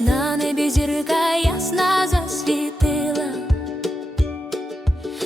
На небі зірка ясна засвітила,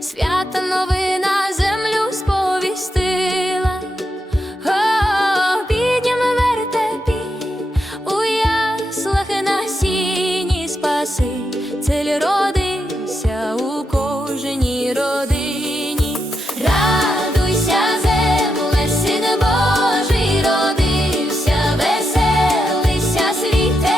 свята новина.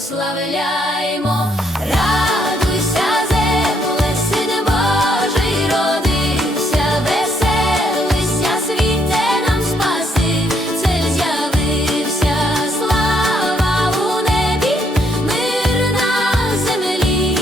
Прославляймо, радуйся, земле, син Божий родився, веселися, світе нам спаси, цель з'явився, слава у небі, мир на землі,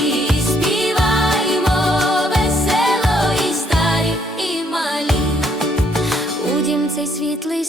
і старі, і малі. У дім цей світлий.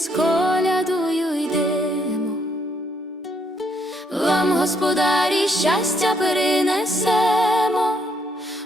Вам, господарі, щастя перенесемо.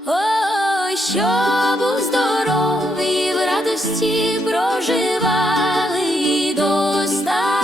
Ой, щоб у здоров'ї в радості проживали і до ста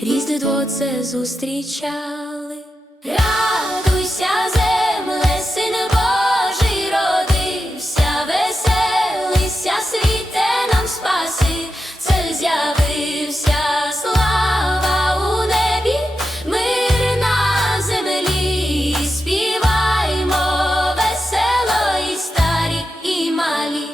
Різдво це зустрічали. Радуйся, земле, син Божий родився, веселися, світе нам спаси, це з'яви.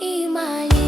imali